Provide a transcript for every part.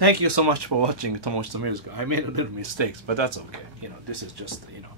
thank you so much for watching Tomo Fujita Music. I made a little mistakes, but that's okay. You know, this is just you know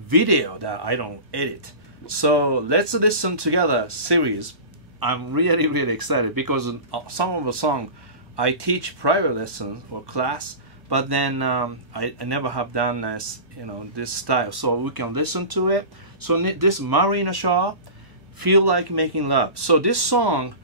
video that I don't edit. So let's listen together series. I'm really really excited because uh, some of the song I teach private lessons or class, but then um, I, I never have done this you know this style. So we can listen to it. So this Marlena Shaw, feel like making love. So this song.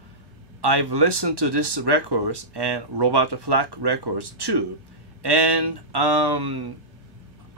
I've listened to this records and Roberta Flack records too, and um,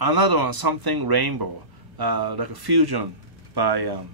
another one, something Rainbow, uh, like a fusion by um,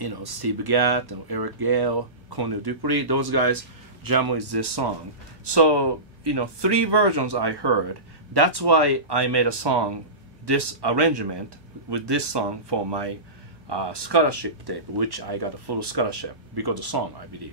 you know Steve Gadd Eric Gale, Cornell Dupree. Those guys jam with this song. So you know three versions I heard. That's why I made a song, this arrangement with this song for my uh, scholarship tape, which I got a full scholarship because the song I believe.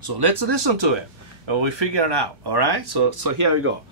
So let's listen to it and we figure it out. All right. So so here we go.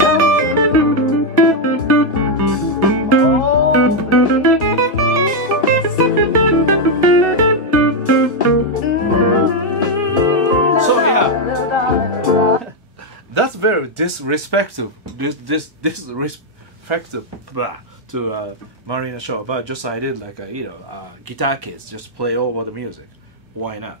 Disrespectful, this this disrespectful blah, to uh, Marlena Shaw. But just I did like a you know uh, guitar kids, just play over the music. Why not?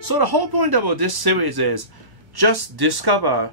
So the whole point about this series is just discover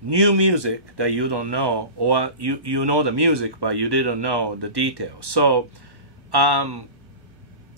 new music that you don't know, or you you know the music but you didn't know the details. So, um,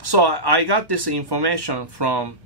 so I got this information from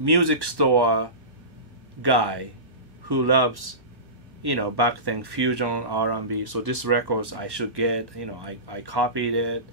music store guy who loves you know back then fusion R&B so this records I should get you know I, I copied it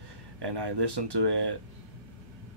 and I listened to it.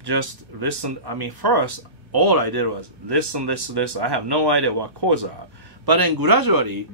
Just listen I mean first all I did was listen listen listen. I have no idea what chords are. But then gradually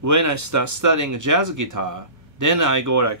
when I start studying jazz guitar then I go like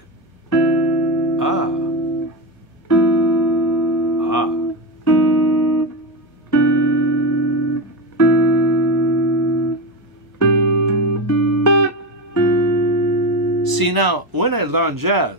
now, when I learn jazz,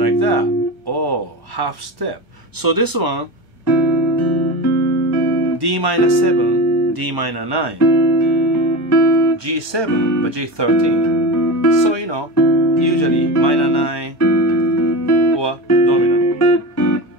like that, oh, half step. So this one, D minor 7, D minor 9, G7, but G13. So, you know, usually minor 9 or dominant,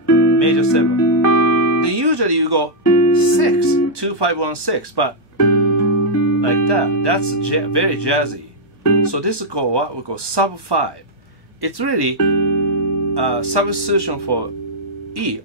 major 7. Then usually you go 6, 2, 5, 1, 6, but like that. That's very jazzy. So this is called what we call sub 5. It's really a substitution for E.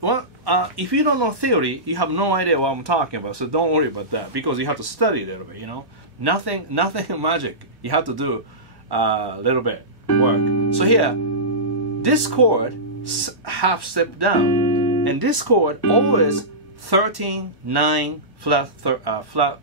One, uh, if you don't know theory, you have no idea what I'm talking about. So don't worry about that because you have to study a little bit. You know, nothing, nothing magic. You have to do uh, a little bit work. So here, this chord half step down, and this chord always 13, 9, flat, thir- uh, flat,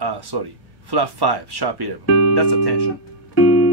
uh, sorry, flat 5, sharp 11. That's a tension.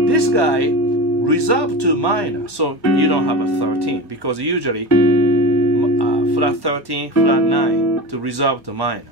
This guy resolve to minor, so you don't have a 13 because usually uh, flat 13, flat 9 to resolve to minor.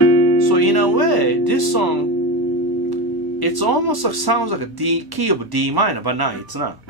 So in a way, this song, it's almost like, sounds like a D key of D minor, but no, it's not.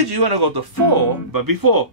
Bridge you wanna go to 4, but before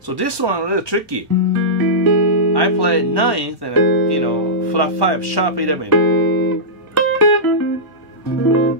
So this one a little tricky. I play ninth and you know flat five sharp eleven.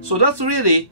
So that's really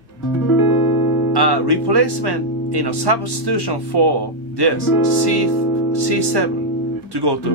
a replacement, you know, substitution for this C C7 to go to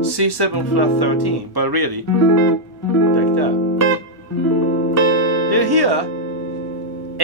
C7 flat 13, but really like that.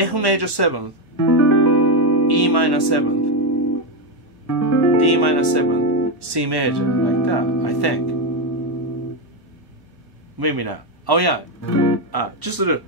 F major 7th, E minor 7th, D minor 7, C major, like that, I think. Maybe not. Oh yeah, ah, just a little.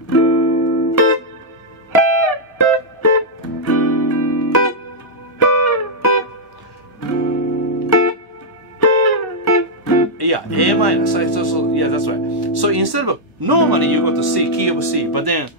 Yeah, A minor. So, so, so, yeah, that's right. So instead of normally you go to C, key of C, but then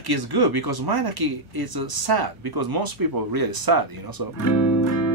key is good because key is uh, sad because most people really sad, you know. So.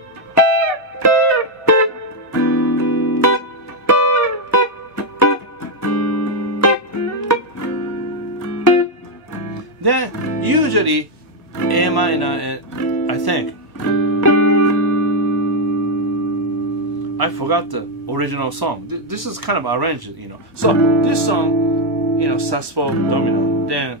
Original song. This is kind of arranged, you know. So this song, you know, sus4 dominant. Then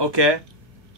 okay.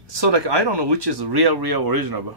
So like I don't know which is real, real original, but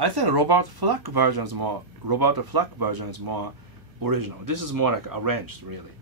I think Robert Flack version is more. Robert Flack version is more original. This is more like arranged, really.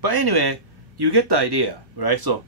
But anyway, you get the idea, right? So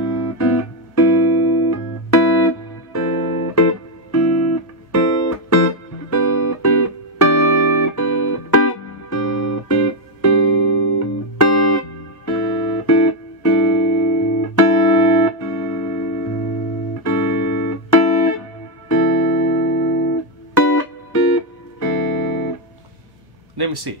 Let me see.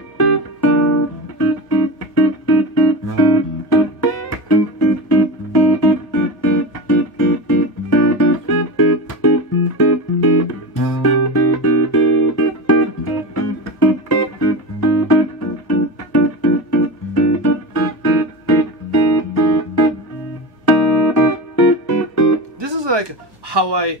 How I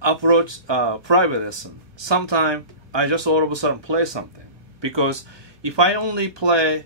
approach uh, private lesson. Sometimes I just all of a sudden play something because if I only play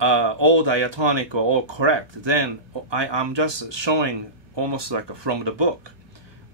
uh, all diatonic or all correct, then I, I'm just showing almost like from the book.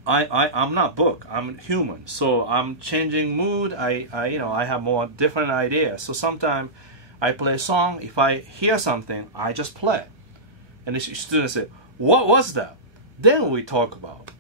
I, I I'm not book. I'm human. So I'm changing mood. I, I you know I have more different ideas. So sometimes I play a song. If I hear something, I just play. And the student say, "What was that?" Then we talk about.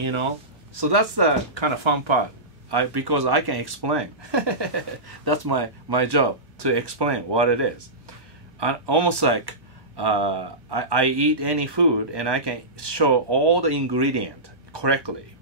You know. So that's the kind of fun part. I because I can explain. that's my my job to explain what it is. I, almost like uh, I, I eat any food and I can show all the ingredient correctly,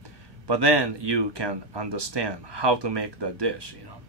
but then you can understand how to make the dish. You know,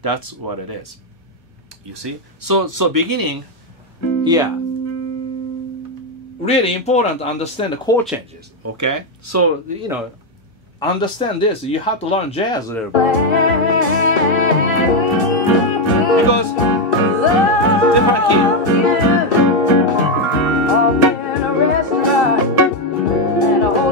that's what it is. You see. So so beginning, yeah. Really important to understand the chord changes. Okay. So you know, understand this. You have to learn jazz a little bit because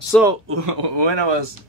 So when I was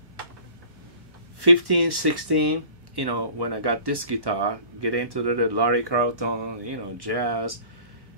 15, 16, you know, when I got this guitar, get into the Larry Carlton, you know, jazz,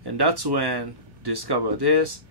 and that's when discover this,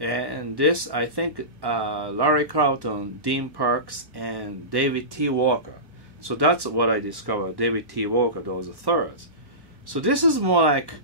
and this I think uh, Larry Carlton, Dean Parks, and David T. Walker. So that's what I discovered. David T. Walker, those are thirds. So this is more like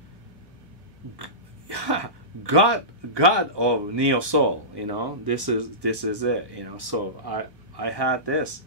God God of neo soul, you know. This is this is it, you know. So I I had this.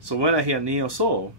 So when I hear neo soul,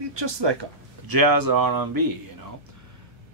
it's just like a jazz R&B, you know,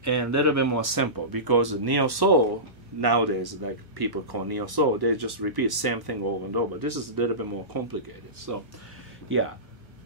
and a little bit more simple because neo soul nowadays, like people call neo soul, they just repeat the same thing over and over. This is a little bit more complicated. So, yeah.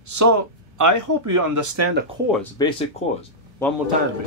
So I hope you understand the chords, basic chords. One more time.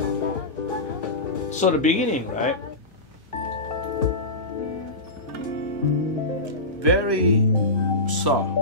So the beginning, right? Very soft.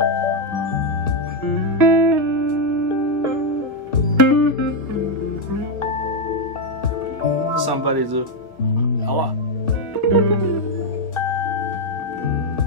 Somebody's a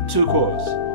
two chords.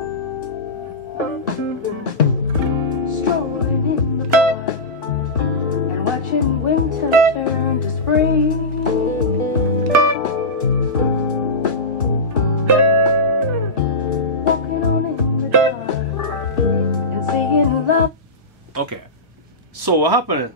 So what happened?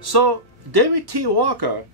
So David T. Walker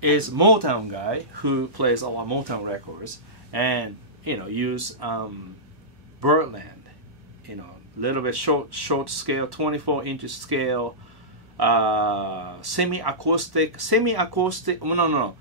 is Motown guy who plays a lot of Motown records and you know use um, Byrdland, you know, little bit short short scale, 24 inch scale, uh, semi acoustic, semi acoustic. No, no, no,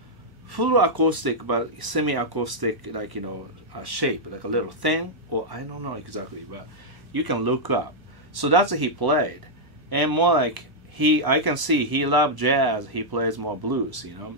full acoustic, but semi acoustic, like you know, a shape, like a little thin, or I don't know exactly, but you can look up. So that's what he played, and more like he, I can see he loved jazz. He plays more blues, you know,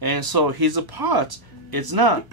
and so his parts, it's not.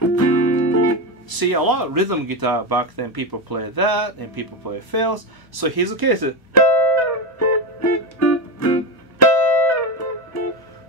See, a lot of rhythm guitar back then, people play that, and people play fills. So his case.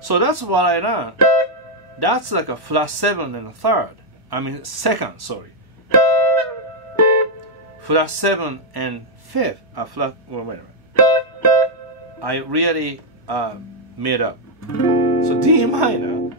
So that's what I learned. That's like a flat seven and a third. I mean second, sorry. Flat seven and fifth. A flat. Well, wait a minute. I really uh, made up. So D minor.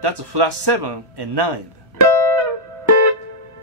That's a flat seven and ninth.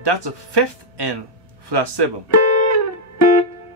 That's a fifth and flat seven.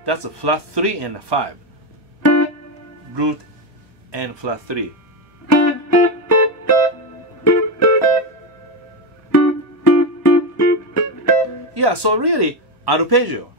That's a flat three and a five. Root and flat three. Yeah, so really, arpeggio.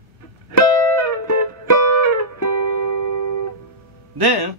Then,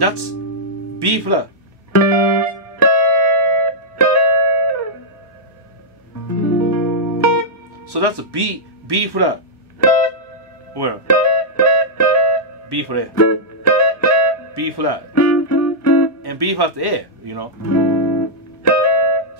that's B flat. So that's a B, B flat. Where? B flat. B flat. And B flat A, you know.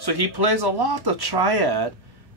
So he plays a lot of triad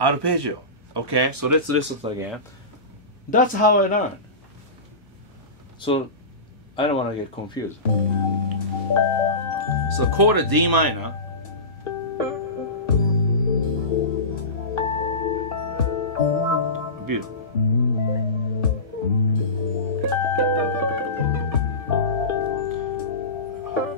arpeggio. Okay, so let's listen again. That's how I learned. So I don't want to get confused. So chord of D minor.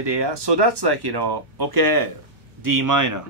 Idea? So that's like you know, okay, D minor.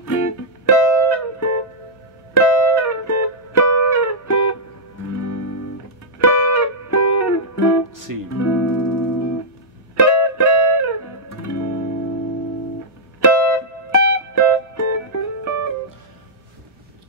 C.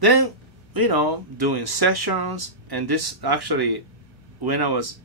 Then, you know, doing sessions, and this actually, when I was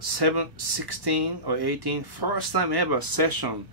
seven, 16 or 18, first time ever session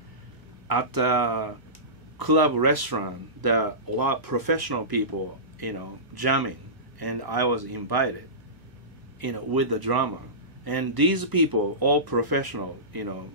at a club restaurant that a lot of professional people, you know, jamming, and I was invited, you know, with the drummer. And these people, all professional, you know,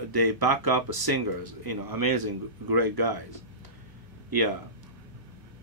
they back up singers, you know, amazing, great guys. Yeah.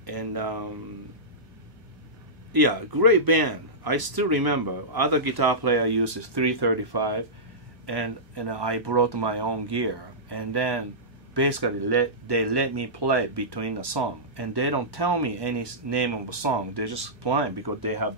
And um, yeah, great band. I still remember. Other guitar player uses 335, and and I brought my own gear. And then basically let they let me play between the song, and they don't tell me any name of a song. They're just playing because they have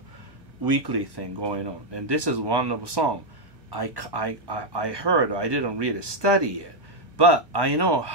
weekly thing going on. And this is one of a song. I, I, I heard. I didn't really study it, but I know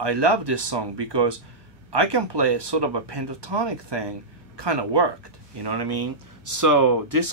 I love this song because I can play sort of a pentatonic thing. Kind of worked. You know what I mean? So this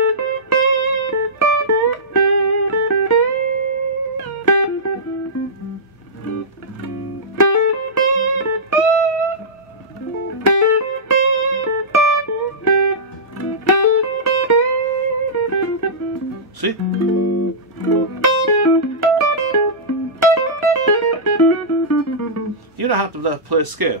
play scale.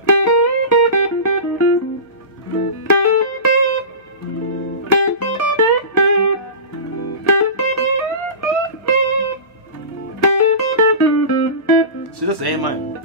See, that's A minor.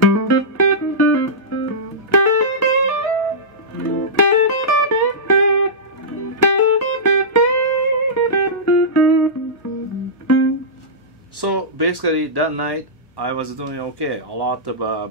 So basically, that night I was doing okay. A lot of uh,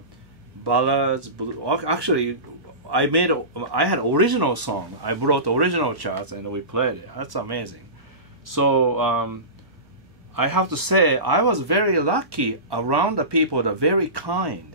ballads. blu- ac- Actually, I made. I had original song. I brought original charts and we played it. That's amazing. So um, I have to say I was very lucky around the people that very kind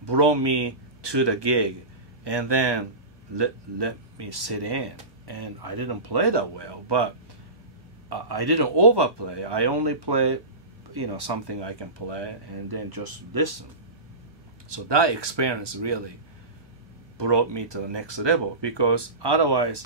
brought me to the gig and then let, let me sit in and I didn't play that well but I didn't overplay I only play you know something I can play and then just listen so that experience really brought me to the next level because otherwise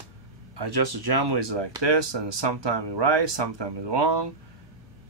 I just jam with like this and sometimes right sometimes wrong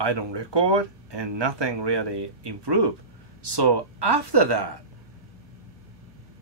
I don't record and nothing really improved. So after that,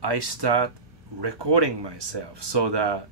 I start recording myself so that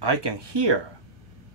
I can hear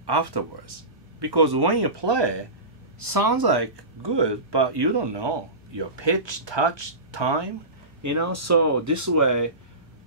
afterwards. Because when you play, sounds like good, but you don't know your pitch, touch, time, you know. So this way,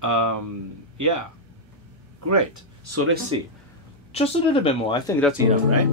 um, yeah, great. So let's see, just a little bit more. I think that's enough, right?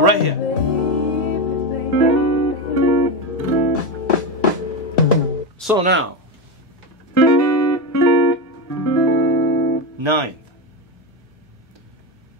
Right here. So now, ninth.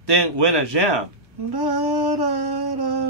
Then when I jam, da, da, da,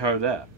heard that.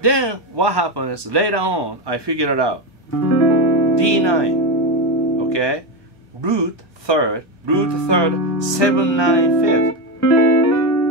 Then what happened is later on I figured it out. D9, okay, root third, root third, seven nine fifth.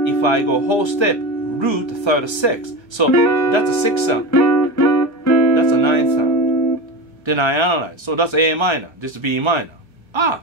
If I go whole step, root third six. So that's a sixth sound. That's a ninth sound. Then I analyze. So that's A minor. This is B minor. Ah,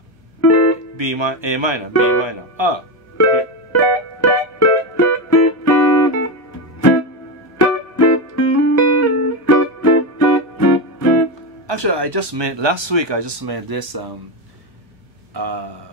B minor, A minor, B minor. Ah. Actually, I just made last week. I just made this um, uh,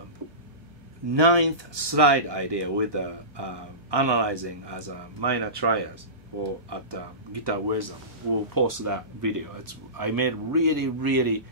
ninth slide idea with uh, uh, analyzing as a minor trias or at uh, Guitar Wisdom. We'll post that video. It's I made really really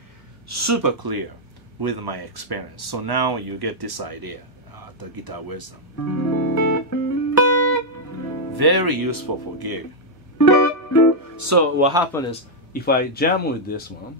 super clear with my experience. So now you get this idea uh, the Guitar Wisdom. Very useful for gig. So what happened is if I jam with this one,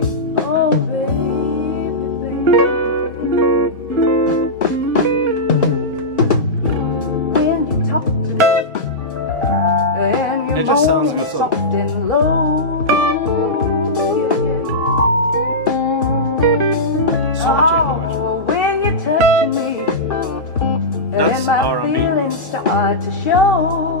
my feelings start to show.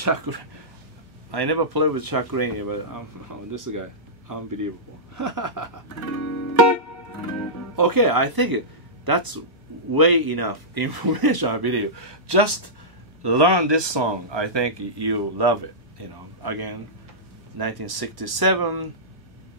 Chuck. I never played with Chuck Rainey, but um, oh, this guy, unbelievable. okay, I think that's way enough information on video. Just learn this song. I think you love it. You know, again, 1967,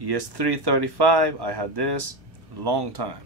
ES335. I had this long time.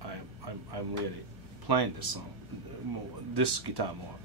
I, I'm, I'm really playing this song, this guitar more.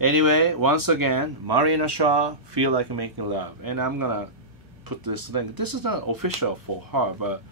Anyway, once again, Marlena Shaw, Feel Like Making Love. And I'm gonna put this link. This is not official for her, but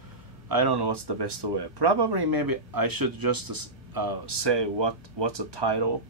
I don't know what's the best way. Probably maybe I should just uh, say what what's the title.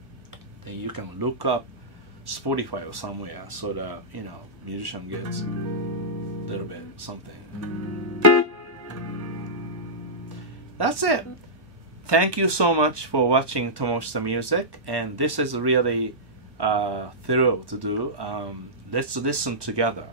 Then you can look up Spotify or somewhere so that, you know, musician gets a little bit something. That's it. Thank you so much for watching Tomo Fujita Music, and this is really uh, thrill to do. Um, let's listen together,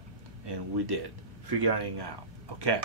and we did figuring out. Okay,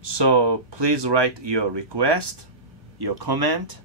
so please write your request, your comment,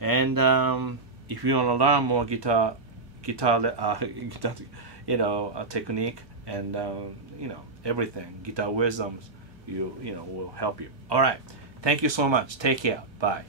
and um, if you want to learn more guitar, guitar, uh, guitar, you know, uh, technique and um, you know everything, guitar wisdoms, you you know will help you. All right, thank you so much. Take care. Bye.